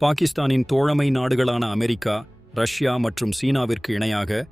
பாகிஸ்தானின் தோழமை நாடுகளான அமெரிக்கா ரஷ்யா மற்றும் சீனாவிற்கு இணையாக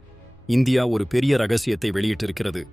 இந்தியா ஒரு பெரிய ரகசியத்தை வெளியிட்டிருக்கிறது.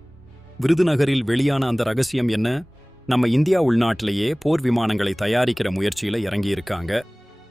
விருதுநகரில் வெளியான அந்த ரகசியம் என்ன? நம்ம இந்தியா உள்நாட்டிலேயே போர் விமானங்களை தயாரிக்கிற முயற்சியில இறங்கியிருக்காங்க.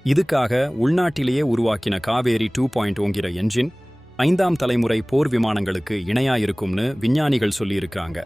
இதுக்காக உள்நாட்டிலேயே உருவாக்கின காவேரி டூ பாயிண்ட் ஓங்கிற என்ஜின் ஐந்தாம் தலைமுறை போர் விமானங்களுக்கு இணையா இருக்கும்னு விஞ்ஞானிகள் சொல்லியிருக்காங்க.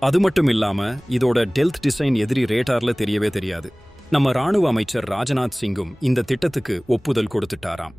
அது மட்டும் இல்லாம இதோட டெல்த் டிசைன் எதிரி ரேட்டார்ல தெரியவே தெரியாது. நம்ம ராணுவ அமைச்சர் ராஜ்நாத் சிங்கும் இந்த திட்டத்துக்கு ஒப்புதல் கொடுத்துட்டாராம்.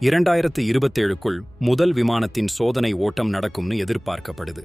இரண்டாயிரத்து இருபத்தேழுக்குள் முதல் விமானத்தின் சோதனை ஓட்டம் நடக்கும்னு எதிர்பார்க்கப்படுது.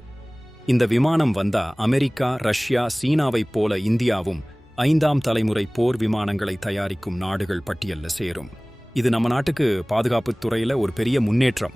இந்த விமானம் வந்தா அமெரிக்கா ரஷ்யா சீனாவைப் போல இந்தியாவும் ஐந்தாம் தலைமுறை போர் விமானங்களை தயாரிக்கும் நாடுகள் பட்டியல்ல சேரும். இது நம்ம நாட்டுக்கு பாதுகாப்புத் துறையில ஒரு பெரிய முன்னேற்றம்.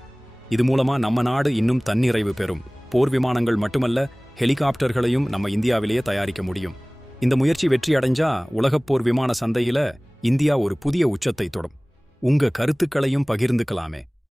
இது மூலமா நம்ம நாடு இன்னும் தன்னிறைவு பெறும். போர் விமானங்கள் மட்டுமல்ல ஹெலிகாப்டர்களையும் நம்ம இந்தியாவிலேயே தயாரிக்க முடியும். இந்த முயற்சி வெற்றி அடைஞ்சா உலகப்போர் விமான சந்தையில இந்தியா ஒரு புதிய உச்சத்தை தொடும். உங்க கருத்துக்களையும் பகிர்ந்துக்கலாமே.